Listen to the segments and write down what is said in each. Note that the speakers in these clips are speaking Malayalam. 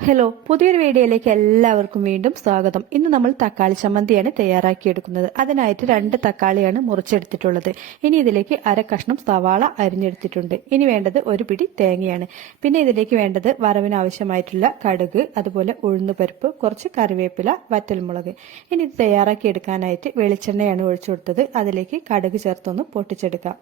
ഹലോ പുതിയൊരു വീഡിയോയിലേക്ക് എല്ലാവർക്കും വീണ്ടും സ്വാഗതം. ഇന്ന് നമ്മൾ തക്കാളി ചമ്മന്തിയാണ് തയ്യാറാക്കിയെടുക്കുന്നത്. അതിനായിട്ട് രണ്ട് തക്കാളിയാണ് മുറിച്ചെടുത്തിട്ടുള്ളത്. ഇനി ഇതിലേക്ക് അര കഷ്ണം സവാള അരിഞ്ഞെടുത്തിട്ടുണ്ട്. ഇനി വേണ്ടത് ഒരു പിടി തേങ്ങയാണ്. പിന്നെ ഇതിലേക്ക് വേണ്ടത് വറവിന് ആവശ്യമായിട്ടുള്ള കടുക് അതുപോലെ ഉഴുന്നുപരിപ്പ് കുറച്ച് കറിവേപ്പില വറ്റൽമുളക്. ഇനി ഇത് തയ്യാറാക്കിയെടുക്കാനായിട്ട് വെളിച്ചെണ്ണയാണ് ഒഴിച്ചു കൊടുത്തത്. അതിലേക്ക് കടുക് ചേർത്തൊന്ന് പൊട്ടിച്ചെടുക്കാം.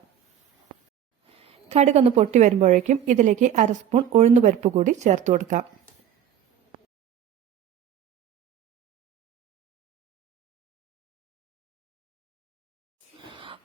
കടുകൊന്ന് പൊട്ടി വരുമ്പോഴേക്കും ഇതിലേക്ക് അര സ്പൂൺ ഉഴുന്നുപരിപ്പ് കൂടി ചേർത്ത് കൊടുക്കാം.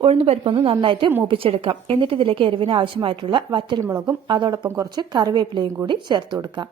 ഉഴുന്ന് പരിപ്പൊന്ന് നന്നായിട്ട് മൂപ്പിച്ചെടുക്കാം. എന്നിട്ട് ഇതിലേക്ക് എരിവിന് ആവശ്യമായിട്ടുള്ള വറ്റൽമുളകും അതോടൊപ്പം കുറച്ച് കറിവേപ്പിലയും കൂടി ചേർത്ത് കൊടുക്കാം.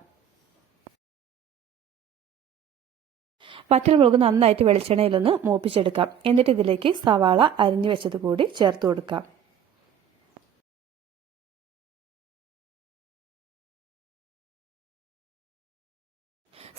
വറ്റൽമുളക് നന്നായിട്ട് വെളിച്ചെണ്ണയിലൊന്ന് മൂപ്പിച്ചെടുക്കാം. എന്നിട്ട് ഇതിലേക്ക് സവാള അരിഞ്ഞു വെച്ചത് കൂടി ചേർത്ത് കൊടുക്കാം.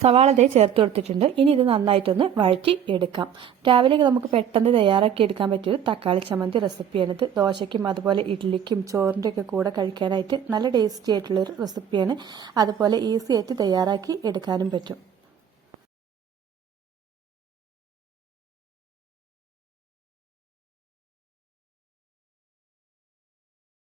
സവാള ദേ ചേർത്ത് കൊടുത്തിട്ടുണ്ട്. ഇനി ഇത് നന്നായിട്ടൊന്ന് വഴറ്റി എടുക്കാം. രാവിലെ നമുക്ക് പെട്ടെന്ന് തയ്യാറാക്കി എടുക്കാൻ പറ്റിയൊരു തക്കാളി ചമ്മന്തി റെസിപ്പിയാണിത്. ദോശയ്ക്കും അതുപോലെ ഇഡ്ഡലിക്കും ചോറിന്റെ ഒക്കെ കൂടെ കഴിക്കാനായിട്ട് നല്ല ടേസ്റ്റി ആയിട്ടുള്ളൊരു റെസിപ്പിയാണ്. അതുപോലെ ഈസി ആയിട്ട് തയ്യാറാക്കി എടുക്കാനും പറ്റും.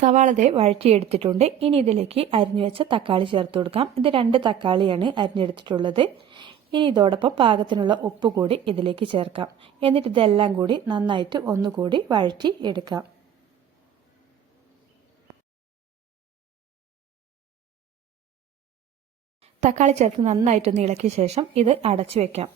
സവാളതെ വഴറ്റിയെടുത്തിട്ടുണ്ട്. ഇനി ഇതിലേക്ക് അരിഞ്ഞു വെച്ച തക്കാളി ചേർത്ത് കൊടുക്കാം. ഇത് രണ്ട് തക്കാളിയാണ് അരിഞ്ഞെടുത്തിട്ടുള്ളത്. ഇനി ഇതോടൊപ്പം പാകത്തിനുള്ള ഉപ്പ് കൂടി ഇതിലേക്ക് ചേർക്കാം. എന്നിട്ട് ഇതെല്ലാം കൂടി നന്നായിട്ട് ഒന്നുകൂടി വഴറ്റി എടുക്കാം. തക്കാളി ചേർത്ത് നന്നായിട്ട് ഒന്ന് ഇളക്കിയ ശേഷം ഇത് അടച്ചു വെക്കാം.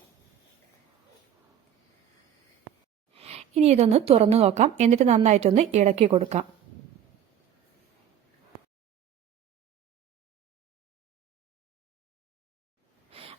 ഇനി ഇതൊന്ന് തുറന്നു നോക്കാം. എന്നിട്ട് നന്നായിട്ടൊന്ന് ഇളക്കി കൊടുക്കാം.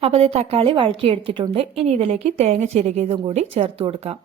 അപ്പോൾ ഇത് തക്കാളി വഴറ്റിയെടുത്തിട്ടുണ്ട്. ഇനി ഇതിലേക്ക് തേങ്ങ ചിരകിയതും കൂടി ചേർത്ത് കൊടുക്കാം.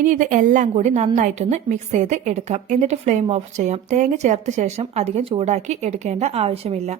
ഇനി ഇത് എല്ലാം കൂടി നന്നായിട്ടൊന്ന് മിക്സ് ചെയ്ത് എടുക്കാം. എന്നിട്ട് ഫ്ലെയിം ഓഫ് ചെയ്യാം. തേങ്ങ ചേർത്ത ശേഷം അധികം ചൂടാക്കി എടുക്കേണ്ട ആവശ്യമില്ല.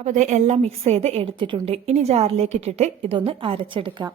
അപ്പോൾ ഇത് എല്ലാം മിക്സ് ചെയ്ത് എടുത്തിട്ടുണ്ട്. ഇനി ജാറിലേക്ക് ഇട്ടിട്ട് ഇതൊന്ന് അരച്ചെടുക്കാം.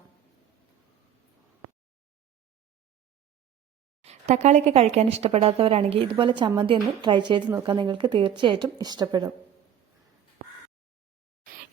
തക്കാളിയൊക്കെ കഴിക്കാൻ ഇഷ്ടപ്പെടാത്തവരാണെങ്കിൽ ഇതുപോലെ ചമ്മന്തി ഒന്ന് ട്രൈ ചെയ്ത് നോക്കാം നിങ്ങൾക്ക് തീർച്ചയായിട്ടും ഇഷ്ടപ്പെടും.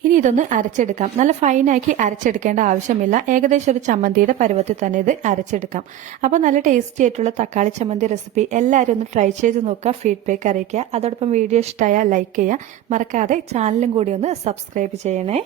ഇനി ഇതൊന്ന് അരച്ചെടുക്കാം. നല്ല ഫൈനാക്കി അരച്ചെടുക്കേണ്ട ആവശ്യമില്ല. ഏകദേശം ഒരു ചമ്മന്തിയുടെ പരുവത്തിൽ തന്നെ ഇത് അരച്ചെടുക്കാം. അപ്പോൾ നല്ല ടേസ്റ്റി ആയിട്ടുള്ള തക്കാളി ചമ്മന്തി റെസിപ്പി എല്ലാവരും ഒന്ന് ട്രൈ ചെയ്ത് നോക്കുക ഫീഡ്ബാക്ക് അറിയിക്കുക. അതോടൊപ്പം വീഡിയോ ഇഷ്ടമായ ലൈക്ക് ചെയ്യുക. മറക്കാതെ ചാനലും കൂടി ഒന്ന് സബ്സ്ക്രൈബ് ചെയ്യണേ.